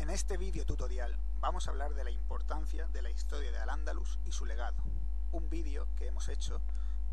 En este vídeo tutorial vamos a hablar de la importancia de la historia de Al-Ándalus y su legado, un vídeo que hemos hecho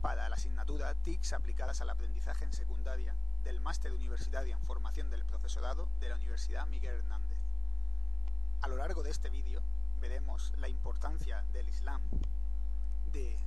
para la asignatura TICS aplicadas al aprendizaje en secundaria del Máster Universitario en Formación del Profesorado de la Universidad Miguel Hernández. A lo largo de este vídeo veremos la importancia del Islam, de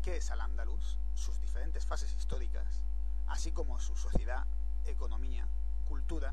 qué es Al-Ándalus, sus diferentes fases históricas, así como su sociedad, economía, cultura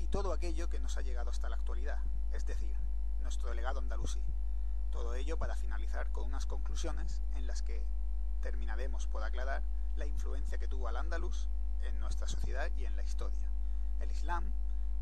y todo aquello que nos ha llegado hasta la actualidad, es decir, nuestro legado andalusí. Todo ello para finalizar con unas conclusiones en las que terminaremos por aclarar la influencia que tuvo al andalus en nuestra sociedad y en la historia. El Islam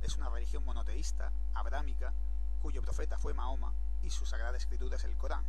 es una religión monoteísta, abrámica, cuyo profeta fue Mahoma y su sagrada escritura es el Corán,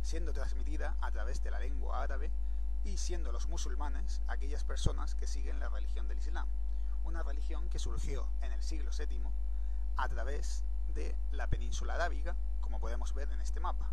siendo transmitida a través de la lengua árabe y siendo los musulmanes aquellas personas que siguen la religión del Islam, una religión que surgió en el siglo VII a través de la península arábiga, como podemos ver en este mapa,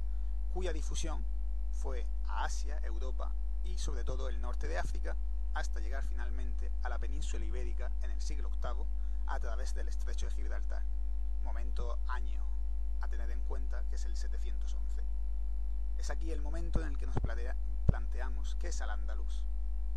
cuya difusión fue a Asia, Europa y sobre todo el norte de África, hasta llegar finalmente a la península ibérica en el siglo VIII a través del estrecho de Gibraltar, momento año a tener en cuenta que es el 711. Es aquí el momento en el que nos planteamos qué es Al-Ándalus.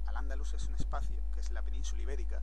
Al-Ándalus es un espacio, que es la península ibérica,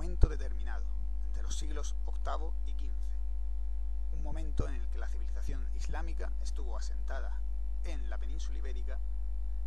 momento determinado, entre los siglos VIII y XV. Un momento en el que la civilización islámica estuvo asentada en la península ibérica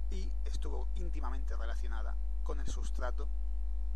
y estuvo íntimamente relacionada con el sustrato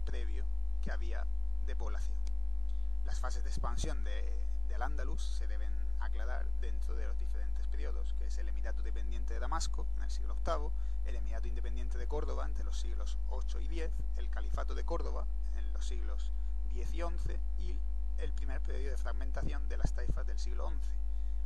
previo que había de población. Las fases de expansión de, al Andalus se deben aclarar dentro de los diferentes periodos, que es el Emirato Dependiente de Damasco en el siglo VIII, el Emirato Independiente de Córdoba entre los siglos 8 y 10, el Califato de Córdoba en los siglos 10 y 11 y el primer periodo de fragmentación de las taifas del siglo XI.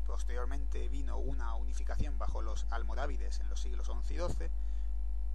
Posteriormente vino una unificación bajo los almorávides en los siglos XI y XII,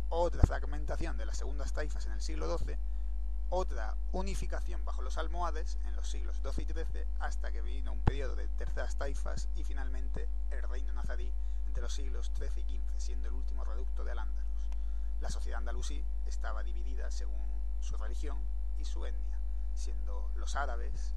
otra fragmentación de las segundas taifas en el siglo XII, otra unificación bajo los almohades en los siglos XII y XIII, hasta que vino un periodo de terceras taifas y finalmente el reino nazarí entre los siglos XIII y XV, siendo el último reducto de Al-Ándalus. La sociedad andalusí estaba dividida según su religión y su etnia, siendo los árabes,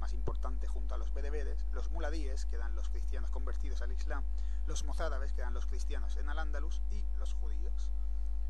más importante junto a los bereberes, los muladíes, que eran los cristianos convertidos al Islam, los mozárabes, que eran los cristianos en Al-Ándalus, y los judíos.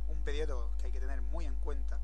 Un periodo que hay que tener muy en cuenta,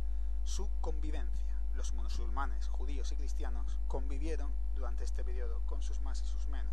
su convivencia. Los musulmanes, judíos y cristianos convivieron durante este periodo con sus más y sus menos.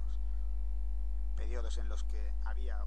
Periodos en los que había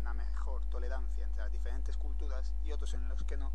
una mejor tolerancia entre las diferentes culturas y otros en los que no,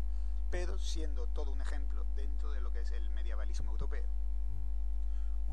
pero siendo todo un ejemplo dentro de lo que es el medievalismo europeo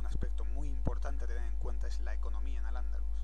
un aspecto muy importante a tener en cuenta es la economía en Al-Ándalus.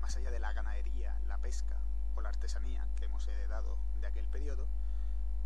Más allá de la ganadería, la pesca o la artesanía que hemos heredado de aquel periodo,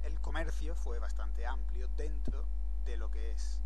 el comercio fue bastante amplio dentro de lo que es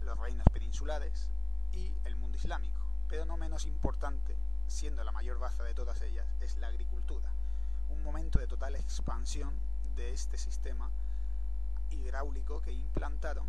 los reinos peninsulares y el mundo islámico, pero no menos importante, siendo la mayor baza de todas ellas, es la agricultura. Un momento de total expansión de este sistema hidráulico que implantaron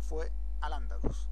fue Al-Ándalus,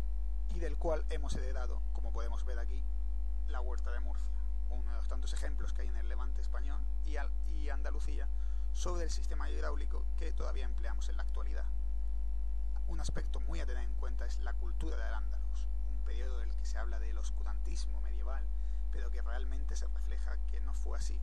y del cual hemos heredado, como podemos ver aquí, la huerta de Murcia, uno de los tantos ejemplos que hay en el Levante español y, y Andalucía sobre el sistema hidráulico que todavía empleamos en la actualidad. Un aspecto muy a tener en cuenta es la cultura del Andalus, un periodo del que se habla del oscurantismo medieval, pero que realmente se refleja que no fue así,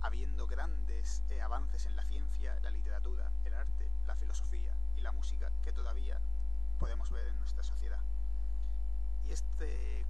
habiendo grandes eh, avances en la ciencia, la literatura, el arte, la filosofía y la música que todavía podemos ver en nuestra sociedad. Y este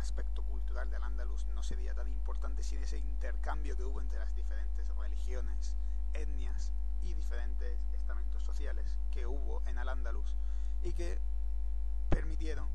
aspecto cultural del Andalus no sería tan importante sin ese intercambio que hubo entre las diferentes religiones, etnias y diferentes estamentos sociales que hubo en Al-Ándalus y que permitieron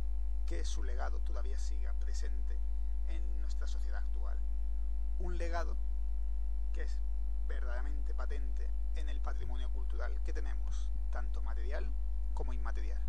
que su legado todavía siga presente en nuestra sociedad actual. Un legado que es verdaderamente patente en el patrimonio cultural que tenemos, tanto material como inmaterial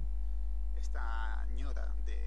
esta ñora de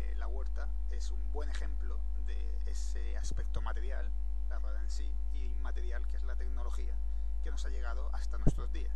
es un buen ejemplo de ese aspecto material, la rueda en sí, y inmaterial, que es la tecnología, que nos ha llegado hasta nuestros días.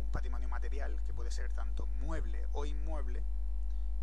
Un patrimonio material que puede ser tanto mueble o inmueble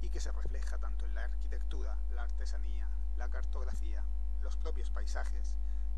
y que se refleja tanto en la arquitectura, la artesanía, la cartografía, los propios paisajes,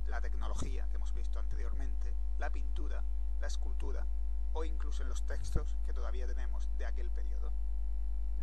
la tecnología que hemos visto anteriormente, la pintura, la escultura o incluso en los textos que todavía tenemos de aquel periodo.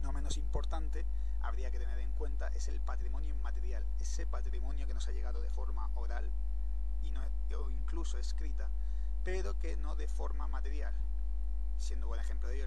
No menos importante, habría que tener en cuenta es el patrimonio inmaterial, ese patrimonio que nos ha llegado de forma oral y no, o incluso escrita, pero que no de forma material. Siendo buen ejemplo de ello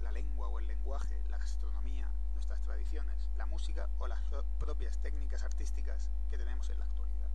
la, lengua o el lenguaje, la gastronomía, nuestras tradiciones, la música o las propias técnicas artísticas que tenemos en la actualidad.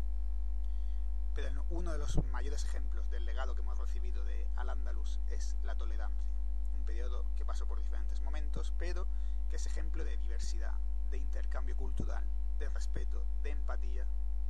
Pero uno de los mayores ejemplos del legado que hemos recibido de Al-Ándalus es la tolerancia, un periodo que pasó por diferentes momentos, pero que es ejemplo de diversidad, de intercambio cultural, de respeto, de empatía,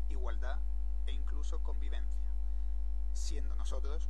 igualdad e incluso convivencia, siendo nosotros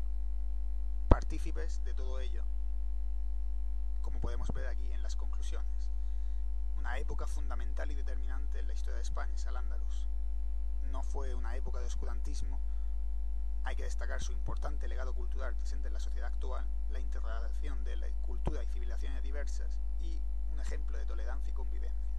partícipes de todo ello, como podemos ver aquí en las conclusiones. Una época fundamental y determinante en la historia de España es Al-Ándalus. No fue una época de oscurantismo, hay que destacar su importante legado cultural presente en la sociedad actual, la integración de la cultura y civilizaciones diversas y un ejemplo de tolerancia y convivencia.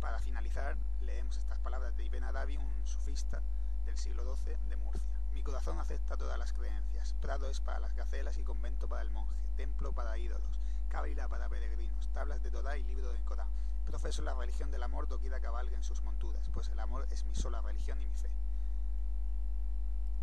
Para finalizar, leemos estas palabras de Ibn Arabi, un sufista del siglo XII de Murcia. Mi corazón acepta todas las creencias. Prado es para las gacelas y convento para el monje, templo para ídolos, cábila para peregrinos, tablas de Torah y libro del Corán. Profeso la religión del amor doquiera cabalga en sus monturas, pues el amor es mi sola religión y mi fe.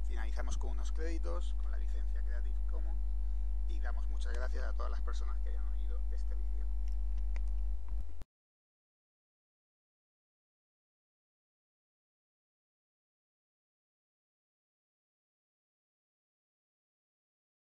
Finalizamos con unos créditos, con la licencia Creative Commons y damos muchas gracias a todas las personas que